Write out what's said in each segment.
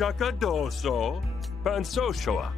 Shakadoso. Pansoshoa.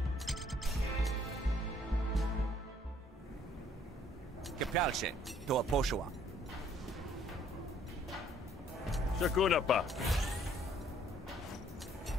Kepialche. Toa Poshoa. Shakunapa.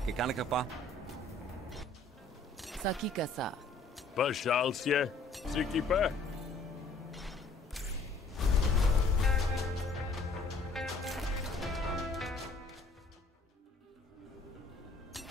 Kekanikapa. Sakikasa. Pashalsye. Sikipa.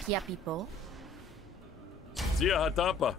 Kiapipo. Zia Hatapa.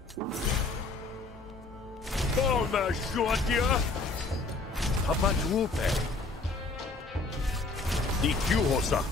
Polna Shuatia. Hapatupe. Dikyuhosa.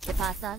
Kepasal.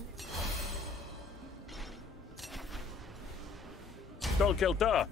Tolkelta.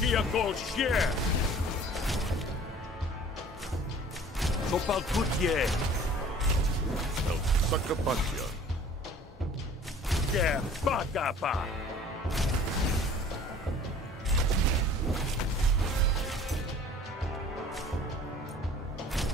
Kia Golshie. Sopalkutie. Sakapatia. Yeah, Bakapa.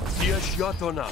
Sia Shiatona.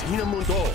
Tina Mundo.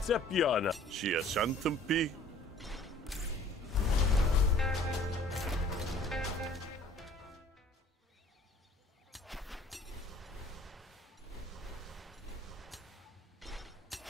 Sepiana. Shia Santampi.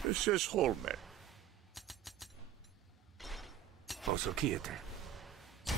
This Mrs. Holmer. Posokijete.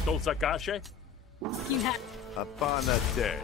To zakaše? Kina. Apana te.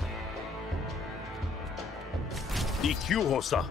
Ikyuhosa.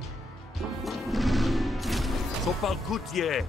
Sopalkutje.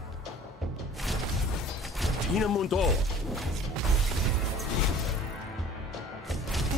Tina mundo.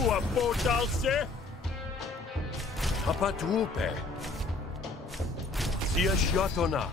Uapodalse. Tapatupe. Tapatupe. Ua Podalse. Hapatupe. Sia Shiatona.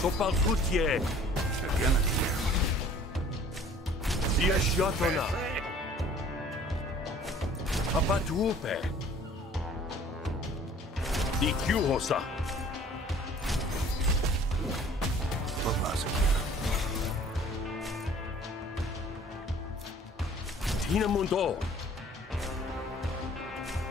Sopalkutie. Again. Sia Shiatona.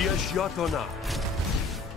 Hapatupe. Dikyuhosa. Papasa. Tina Mundo. Sia Shiatona.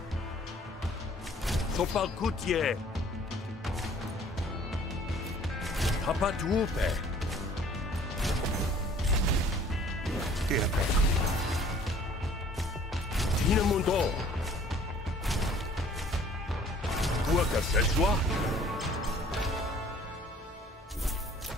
Sopalkutie. Hapatupe. Kiete. Tina Mundo. Puaka Seshwa.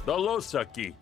Dalosaki.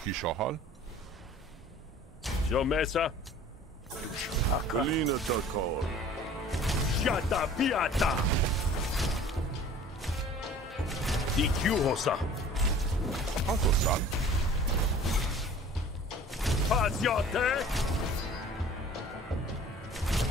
Kiszochol? Siomesa? Gliny to kol. Siata piata! Ikiuhosa! Oto-san? Pazjote!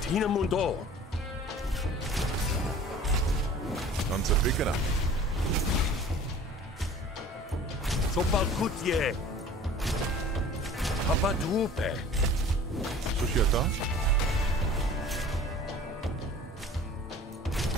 Tina mundo! Non si piccola. Sopalcutie! Apa dupe? Società?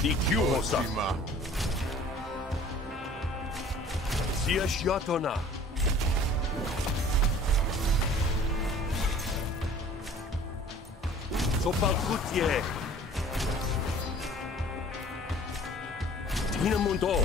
Di chiusa! Ottima! Sia sciatona! Sopalcutie! Vine mundo!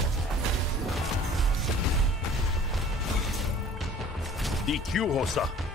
Di chiusa!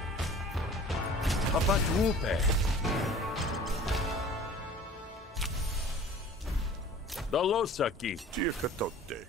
Dikyuhosa. Hapatupe. Dalosaki. Chiakatote.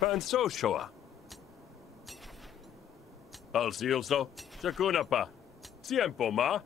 Pansoshoa. Alzilso. Shakunapa. Tiempo, ma.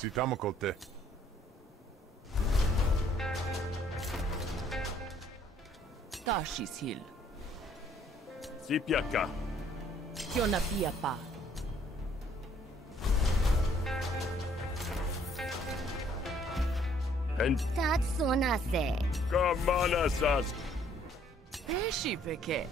si tamo kol te. Tashis hil. Si pjaka. Kjo në pia pa. En... Tatsunase. Kamanasas. Peshi peke.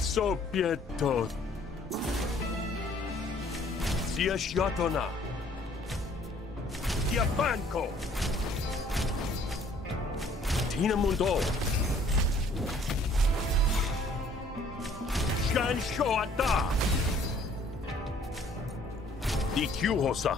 Sopjetot. Si është jatona. Japanko. Tina Mundo. Shan Shoata. Dikyuhosa.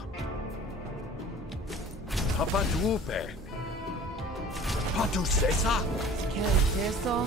Papa Dupe. Patu Sesa. Kelkeso.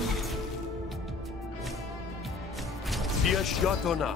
Sia Shatona.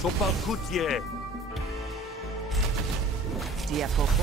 Sopa Kutie. Di a poco.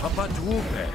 Papadrupe.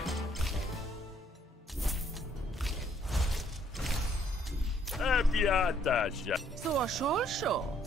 Epiataja. Eh, so sholsho.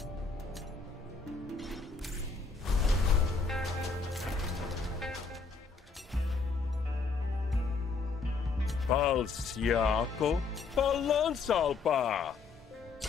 Palsiaco, Palonsalpa.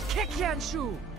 Kekianshu.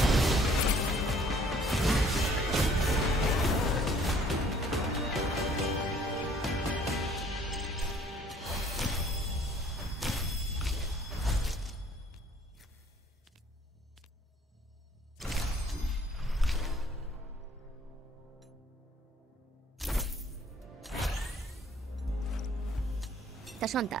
Kekyanshu. Tashonta.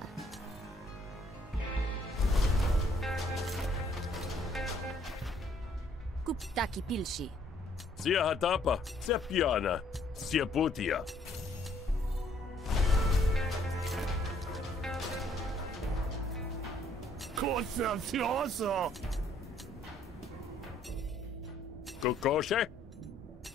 Kuptaki Pilshi. Sia hatapa. Sepiana. Sia putia. Concenzioso! Kokoshe.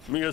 Mia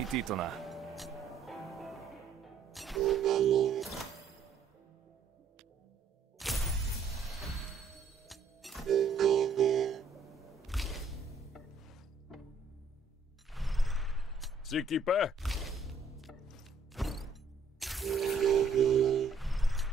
I titona. Sikipe!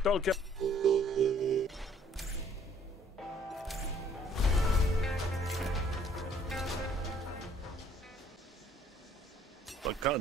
Tolkien...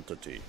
identity.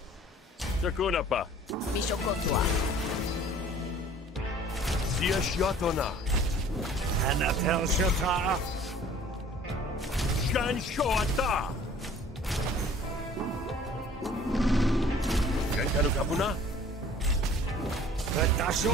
Sakunapa. Mishokotwa. Siashyatona. Anatelshata. Shanshoata. Kankanukapuna. Katasho.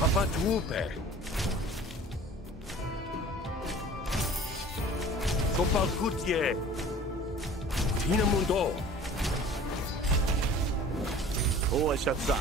Papatrupe. Kopalkutye. Kopalkutye. 君の門徒大足立つだ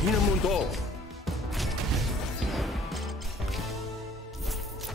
君の門徒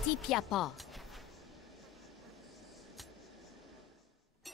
Tipiapo.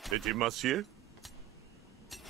Petit Monsieur?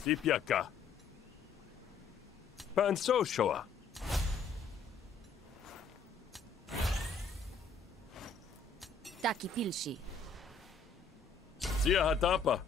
Tipiaka. Pan Soshua. Taki Pilsi. Sia hatapa.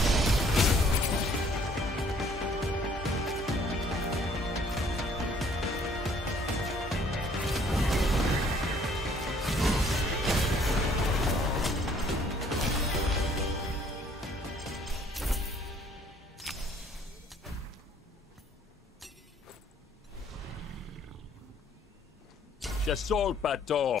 assault battle.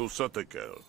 Susatakel.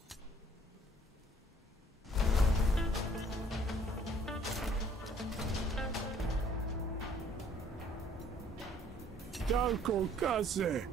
Dalko Kase.